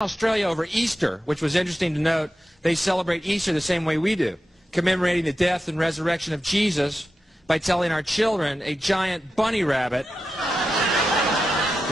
Australia over Easter, which was interesting to note. They celebrate Easter the same way we do, commemorating the death and resurrection of Jesus by telling our children a giant bunny rabbit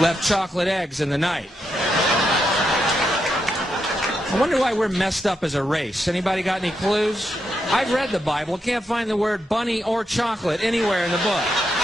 left chocolate eggs in the night. I wonder why we're messed up as a race. Anybody got any clues? I've read the Bible. Can't find the word bunny or chocolate anywhere in the book.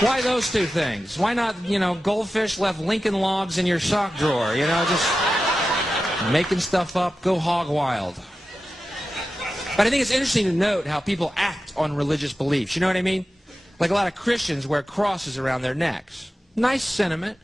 Why those two things? Why not, you know, goldfish left Lincoln logs in your sock drawer? You know, just making stuff up, go hog wild. But I think it's interesting to note how people act on religious beliefs. You know what I mean? Like a lot of Christians wear crosses around their necks. Nice sentiment.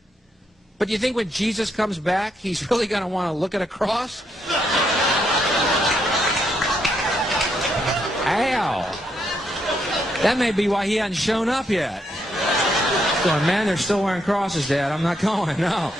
But you think when Jesus comes back, he's really going to want to look at a cross? Ow. That may be why he hasn't shown up yet. Going, man, they're still wearing crosses, Dad. I'm not going. No.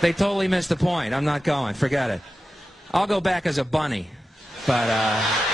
They totally missed the point. I'm not going. Forget it. I'll go back as a bunny. But, uh...